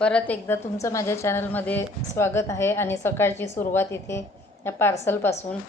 परत एकदा तुमचं माझ्या चॅनलमध्ये स्वागत आहे आणि सकाळची सुरुवात इथे या पार्सलपासून.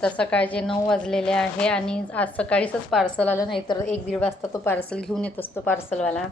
तर सकाळचे नऊ वाजलेले आहे आणि आज सकाळीचंच पार्सल आलं नाही तर एक दीड वाजता तो पार्सल घेऊन येत असतो पार्सलवाला.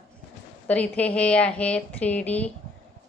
तर इथे हे आहे थ्री डी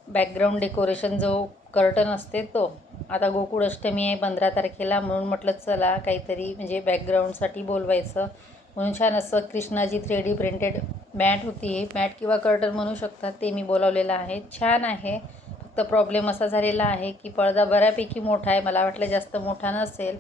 बॅकग्राऊंड डेकोरेशन जो कर्टन असते तो. आता गोकुळ अष्टमी आहे पंधरा तारखेला म्हणून म्हटलं चला काहीतरी म्हणजे बॅकग्राऊंडसाठी बोलवायचं. म्हणून छान असं Krishnaji three D printed mat होती. मॅट किंवा कर्टन म्हणू शकतात ते मी बोलावलेलं आहे. छान आहे. फक्त प्रॉब्लेम असा झालेला आहे की पडदा बऱ्यापैकी मोठा आहे. मला वाटलं जास्त मोठा नसेल.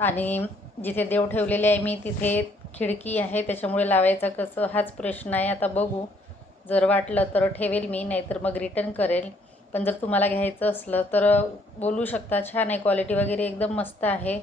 आणि जिथे देव ठेवलेले आहे मी तिथे खिडकी आहे. त्याच्यामुळे लावायचा कसं हाच प्रश्न आहे. आता बघू. जर वाटलं तर ठेवेल मी नाहीतर मग रिटर्न करेल. पण जर तुम्हाला घ्यायचं असलं तर बोलू शकता. छान आहे. क्वालिटी वगैरे एकदम मस्त आहे.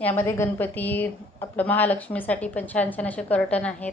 यामध्ये गणपती आपलं महालक्ष्मीसाठी पण छान छान असे कर्टन आहेत.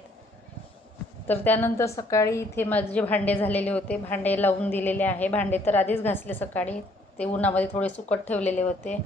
तर त्यानंतर सकाळी इथे माझे जे भांडे झालेले होते भांडे लावून दिलेले आहे. भांडे तर आधीच घासले सकाळी. ते उन्हामध्ये थोडे सुकट ठेवलेले होते.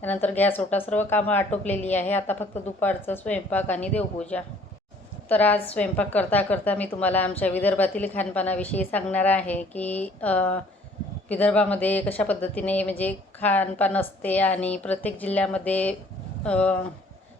त्यानंतर गॅस ओटा सर्व कामं आटोपलेली आहे. आता फक्त दुपारचं स्वयंपाक आणि देवपूजा. तर आज स्वयंपाक करता करता मी तुम्हाला आमच्या विदर्भातील खानपानाविषयी सांगणार आहे की विदर्भामध्ये कशा पद्धतीने म्हणजे खानपान असते आणि प्रत्येक जिल्ह्यामध्ये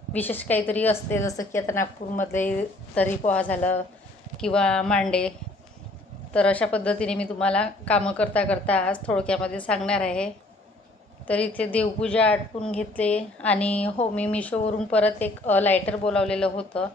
विशेष काहीतरी असते जसं की आता नागपूरमध्ये तरी पोहा झालं किंवा मांडे. तर अशा पद्धतीने मी तुम्हाला कामं करता करता आज थोडक्यामध्ये सांगणार आहे. तर इथे देवपूजा आटपून घेतले आणि हो मी मिशोवरून परत एक लायटर बोलावलेलं होतं.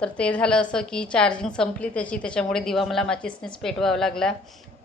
तर ते झालं असं की चार्जिंग संपली त्याची त्याच्यामुळे दिवा मला माचीसनेच पेटवावा लागला.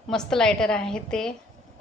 मस्त लायटर आहे ते.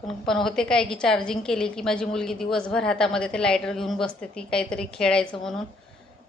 पण पण होते काय की चार्जिंग केली की माझी मुलगी दिवसभर हातामध्ये ते लायटर घेऊन बसते ती काहीतरी खेळायचं म्हणून.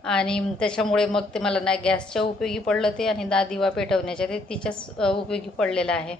आणि त्याच्यामुळे मग ते मला नाही गॅसच्या उपयोगी पडलं ते आणि दा दिवा पेटवण्याच्या ते तिच्याच उपयोगी पडलेलं आहे.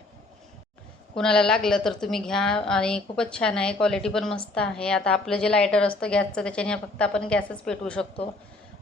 कुणाला लागलं तर तुम्ही घ्या आणि खूपच छान आहे क्वालिटी पण मस्त आहे. आता आपलं जे लायटर असतं गॅसचं त्याच्याने फक्त आपण गॅसच पेटवू शकतो.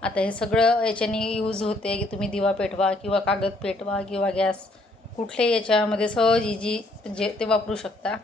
आता हे सगळं याच्याने यूज होते की तुम्ही दिवा पेटवा किंवा कागद पेटवा किंवा गॅस कुठल्याही याच्यामध्ये सहज इजी जे ते वापरू शकता.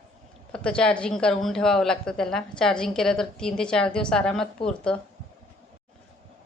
फक्त चार्जिंग करून ठेवावं लागतं त्याला. चार्जिंग केलं तर तीन ते चार दिवस आरामात पुरतं.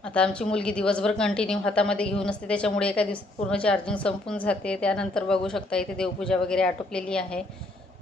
आता आमची मुलगी दिवसभर कंटिन्यू हातामध्ये घेऊन असते त्याच्यामुळे एका दिवसात पूर्ण चार्जिंग संपून जाते. त्यानंतर बघू शकता इथे देवपूजा वगैरे आटोपलेली आहे.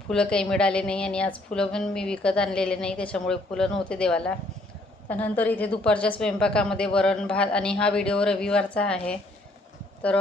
फुलं काही मिळाले नाही आणि आज फुलं पण मी विकत आणलेले नाही त्याच्यामुळे फुलं नव्हते देवाला. त्यानंतर इथे दुपारच्या स्वयंपाकामध्ये वरण भात आणि हा व्हिडिओ रविवारचा आहे. तर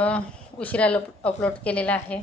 उशिरा अपलोड केलेला आहे.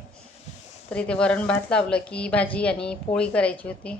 तर इथे वरण भात लावलं की भाजी आणि पोळी करायची होती.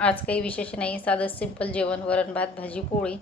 आज काही विशेष नाही साधं सिंपल जेवण वरण भात भाजी पोळी.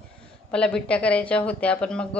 मला बिट्ट्या करायच्या होत्या पण मग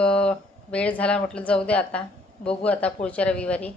वेळ झाला म्हटलं जाऊ दे आता बघू आता पुढच्या रविवारी.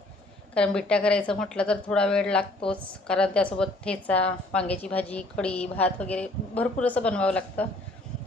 कारण बिट्ट्या करायचं म्हटलं तर थोडा वेळ लागतोच कारण त्यासोबत ठेचा वांग्याची भाजी कढी भात वगैरे भरपूर असं बनवावं लागतं.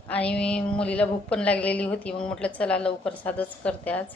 आणि मुलीला भूक पण लागलेली होती मग म्हटलं चला लवकर साधंच करते आज.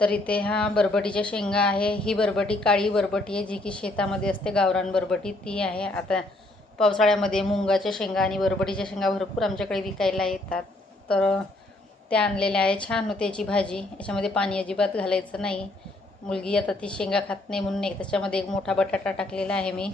तर इथे हा बरबटीच्या शेंगा आहे ही बरबटी काळी बरबटी आहे जी की शेतामध्ये असते गावरान बरबटी ती आहे. आता पावसाळ्यामध्ये मुंगाच्या शेंगा आणि बरबटीच्या शेंगा भरपूर आमच्याकडे विकायला येतात. तर त्या आणलेल्या आहे छान होते याची भाजी. याच्यामध्ये पाणी अजिबात घालायचं नाही. मुलगी आता ती शेंगा खात नाही म्हणून एक त्याच्यामध्ये एक मोठा बटाटा टाकलेला आहे मी.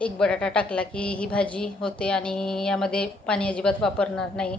एक बटाटा टाकला की ही भाजी होते आणि यामध्ये पाणी अजिबात वापरणार नाही.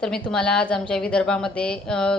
तर मी तुम्हाला आज आमच्या विदर्भामध्ये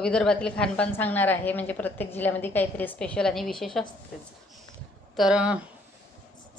विदर्भातील खानपान सांगणार आहे. म्हणजे प्रत्येक जिल्ह्यामध्ये काहीतरी स्पेशल आणि विशेष असतेच. तर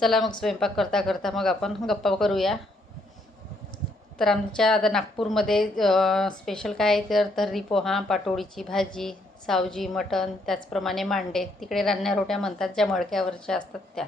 चला मग स्वयंपाक करता करता मग आपण गप्पा करूया. तर आमच्या आता नागपूरमध्ये स्पेशल काय आहे तर तर्री पोहा पाटोळीची भाजी सावजी मटण त्याचप्रमाणे मांडे. तिकडे रान्या रोट्या म्हणतात ज्या मडक्यावरच्या असतात त्या.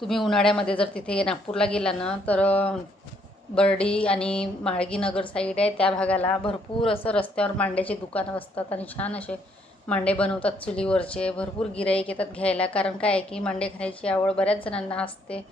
तुम्ही उन्हाळ्यामध्ये जर तिथे नागपूरला गेला ना तर बर्डी आणि माळगीनगर साईड आहे त्या भागाला भरपूर असं रस्त्यावर मांड्याची दुकानं असतात आणि छान असे मांडे बनवतात चुलीवरचे. भरपूर गिराईक येतात घ्यायला. कारण काय आहे की मांडे खाण्याची आवड बऱ्याच जणांना असते.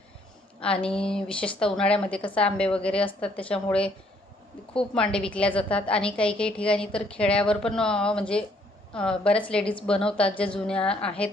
आणि विशेषतः उन्हाळ्यामध्ये कसं आंबे वगैरे असतात त्याच्यामुळे खूप मांडे विकल्या जातात. आणि काही काही ठिकाणी तर खेड्यावर पण म्हणजे बऱ्याच लेडीज बनवतात ज्या जुन्या आहेत.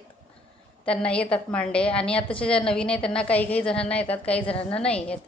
त्यांना येतात मांडे. आणि आताच्या ज्या नवीन आहे त्यांना काही काही जणांना येतात काही जणांना नाही येत.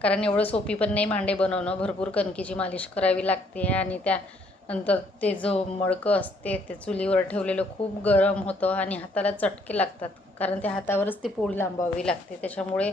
कारण एवढं सोपी पण नाही मांडे बनवणं. भरपूर कणकीची मालिश करावी लागते आणि त्यानंतर ते जो मडकं असते ते चुलीवर ठेवलेलं खूप गरम होतं आणि हाताला चटके लागतात. कारण त्या हातावरच ती पोळी लांबावी लागते. त्याच्यामुळे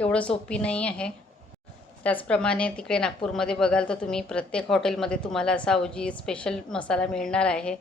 एवढं सोपी नाही आहे. त्याचप्रमाणे तिकडे नागपूरमध्ये बघाल तर तुम्ही प्रत्येक हॉटेलमध्ये तुम्हाला सावजी स्पेशल मसाला मिळणार आहे.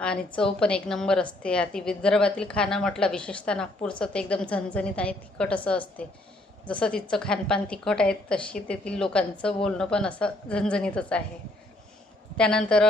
आणि चव पण एक नंबर असते. आधी विदर्भातील खाना म्हटलं विशेषतः नागपूरचं ते एकदम झणझणीत आणि तिखट असं असते. जसं तिचं खानपान तिखट आहे तशी तेथील लोकांचं बोलणं पण असं झणझणीतच आहे. त्यानंतर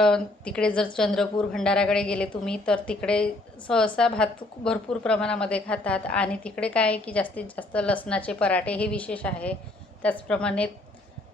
तिकडे जर चंद्रपूर भंडाराकडे गेले तुम्ही तर तिकडे सहसा भात भरपूर प्रमाणामध्ये खातात आणि तिकडे काय आहे की जास्तीत जास्त लसणाचे पराठे हे विशेष आहे. त्याचप्रमाणे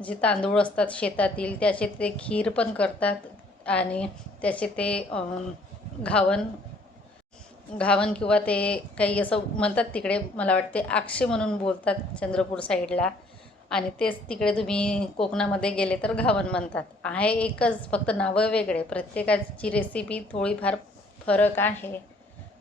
जे तांदूळ असतात शेतातील त्याचे ते खीर पण करतात आणि त्याचे ते घावन घावन किंवा ते काही असं म्हणतात तिकडे मला वाटते आक्षे म्हणून बोलतात चंद्रपूर साईडला. आणि तेच तिकडे तुम्ही कोकणामध्ये गेले तर घावन म्हणतात. आहे एकच फक्त नावं वेगळे. प्रत्येकाची रेसिपी थोडीफार फरक आहे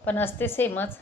पण असते सेमच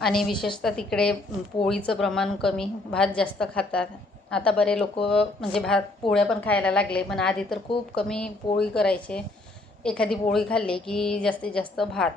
आणि विशेषतः तिकडे पोळीचं प्रमाण कमी भात जास्त खातात. आता बरे लोक म्हणजे भात पोळ्या पण खायला लागले पण आधी तर खूप कमी पोळी करायचे. एखादी पोळी खाल्ली की जास्तीत जास्त भात.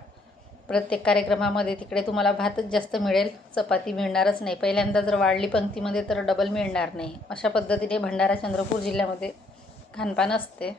प्रत्येक कार्यक्रमामध्ये तिकडे तुम्हाला भातच जास्त मिळेल चपाती मिळणारच नाही. पहिल्यांदा जर वाढली पंक्तीमध्ये तर डबल मिळणार नाही. अशा पद्धतीने भंडारा चंद्रपूर जिल्ह्यामध्ये खानपान असते.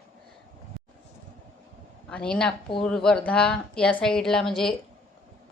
आणि नागपूर वर्धा या साईडला म्हणजे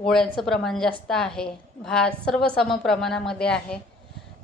पोळ्यांचं प्रमाण जास्त आहे. भात सर्व सम प्रमाणामध्ये आहे.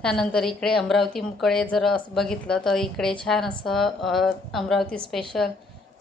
त्यानंतर इकडे अमरावतीकडे जर असं बघितलं तर इकडे छान असं अमरावती स्पेशल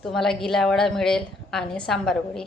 तुम्हाला गिलावडा मिळेल आणि सांबारवडी.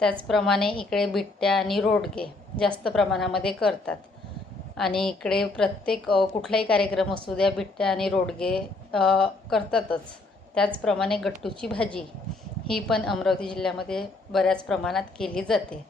त्याचप्रमाणे इकडे बिट्ट्या आणि रोडगे जास्त प्रमाणामध्ये करतात. आणि इकडे प्रत्येक कुठलाही कार्यक्रम असू द्या बिट्ट्या आणि रोडगे करतातच. त्याचप्रमाणे गट्टूची भाजी ही पण अमरावती जिल्ह्यामध्ये बऱ्याच प्रमाणात केली जाते.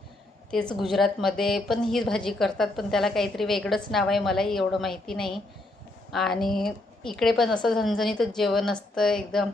तेच गुजरातमध्ये पण ही भाजी करतात पण त्याला काहीतरी वेगळंच नाव आहे मलाही एवढं माहिती नाही. आणि इकडे पण असं झणझणीतच जेवण असतं एकदम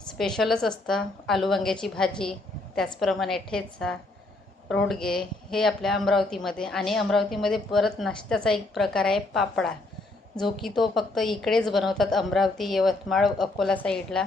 स्पेशलच असतं आलू वांग्याची भाजी त्याचप्रमाणे ठेचा रोडगे हे आपल्या अमरावतीमध्ये आणि अमरावतीमध्ये परत नाश्त्याचा एक प्रकार आहे पापडा जो की तो फक्त इकडेच बनवतात अमरावती यवतमाळ अकोला साईडला.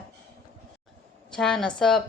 छान असं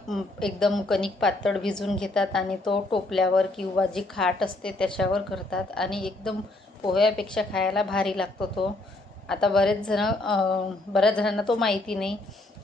एकदम कणिक पातळ भिजून घेतात आणि तो टोपल्यावर किंवा जी खाट असते त्याच्यावर करतात आणि एकदम पोह्यापेक्षा खायला भारी लागतो तो. आता बरेच जण बऱ्याच जणांना तो माहिती नाही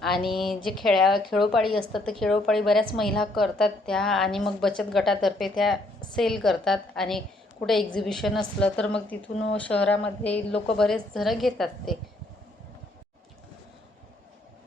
आणि जे खेळ्या खेळोपाळी असतात तर खेळोपाळी बऱ्याच महिला करतात त्या आणि मग बचत गटातर्फे त्या सेल करतात आणि कुठे एक्झिबिशन असलं तर मग तिथून शहरामध्ये लोक बरेच जण घेतात ते.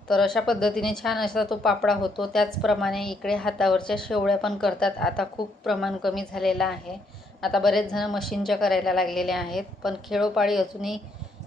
तर अशा पद्धतीने छान असा तो पापडा होतो. त्याचप्रमाणे इकडे हातावरच्या शेवळ्या पण करतात. आता खूप प्रमाण कमी झालेलं आहे. आता बरेच जण मशीनच्या करायला लागलेले आहेत. पण खेळोपाळी अजूनही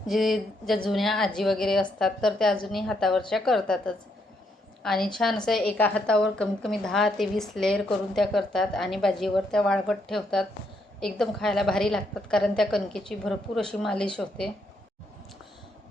जे ज्या जुन्या आजी वगैरे असतात तर त्या अजूनही हातावरच्या करतातच. आणि छान असं एका हातावर कमीत कमी दहा ते वीस लेअर करून त्या करतात आणि बाजीवर त्या वाळवट ठेवतात. एकदम खायला भारी लागतात कारण त्या कणकेची भरपूर अशी मालिश होते.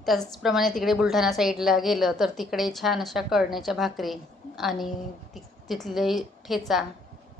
त्याचप्रमाणे तिकडे बुलढाणा साईडला गेलं तर तिकडे छान अशा कळण्याच्या भाकरी आणि ति तिथले ठेचा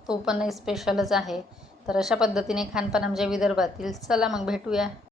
तो पण स्पेशलच आहे. तर अशा पद्धतीने खानपान आमच्या विदर्भातील. चला मग भेटूया.